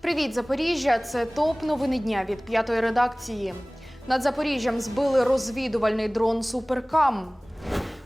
Привіт, Запоріжжя! Це топ новини дня від п'ятої редакції. Над Запоріжжям збили розвідувальний дрон Суперкам.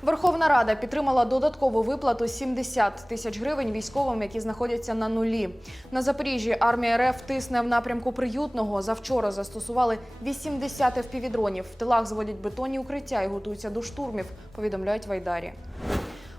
Верховна Рада підтримала додаткову виплату 70 тисяч гривень військовим, які знаходяться на нулі. На Запоріжжі армія РФ тисне в напрямку приютного. Завчора застосували 80 впівдронів. В тилах зводять бетонні укриття і готуються до штурмів. Повідомляють в Айдарі.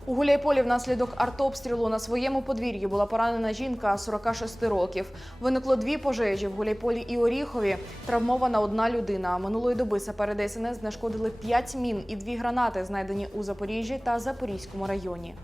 У Гуляйполі внаслідок артобстрілу на своєму подвір'ї була поранена жінка 46 років. Виникло дві пожежі в Гуляйполі і Оріхові. Травмована одна людина. Минулої доби сапери ДСНС знешкодили 5 мін і дві гранати, знайдені у Запоріжжі та Запорізькому районі.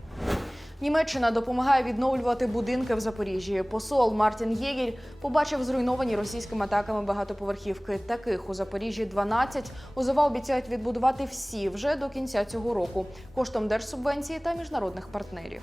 Німеччина допомагає відновлювати будинки в Запоріжжі. Посол Мартін Єгель побачив зруйновані російськими атаками багатоповерхівки. Таких у Запоріжжі 12. УЗВА обіцяють відбудувати всі вже до кінця цього року коштом держсубвенції та міжнародних партнерів.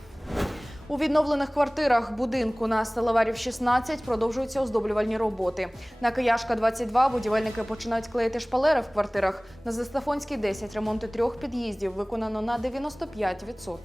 У відновлених квартирах будинку на Сталеварів 16 продовжуються оздоблювальні роботи. На Кияшка 22 будівельники починають клеїти шпалери в квартирах. На Застафонській 10 ремонти трьох під'їздів виконано на 95%.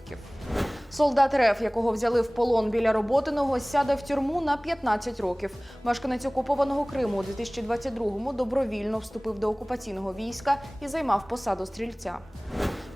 Солдат РФ, якого взяли в полон біля роботиного, сяде в тюрму на 15 років. Мешканець окупованого Криму у 2022-му добровільно вступив до окупаційного війська і займав посаду стрільця.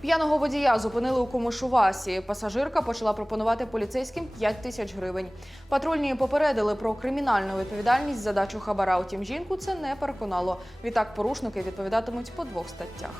П'яного водія зупинили у Комишувасі. Пасажирка почала пропонувати поліцейським 5 тисяч гривень. Патрульні попередили про кримінальну відповідальність за дачу хабара. Утім, жінку це не переконало. Відтак порушники відповідатимуть по двох статтях.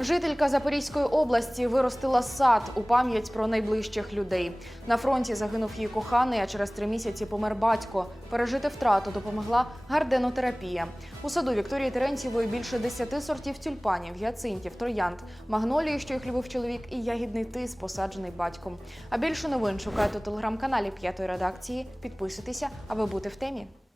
Жителька Запорізької області виростила сад у пам'ять про найближчих людей. На фронті загинув її коханий, а через три місяці помер батько. Пережити втрату допомогла гарденотерапія. У саду Вікторії Терентьєвої більше десяти сортів тюльпанів, гіацинтів, троянд, магнолії, що їх любив чоловік, і ягідний тис, посаджений батьком. А більше новин шукайте у телеграм-каналі п'ятої редакції. Підписуйтеся, аби бути в темі.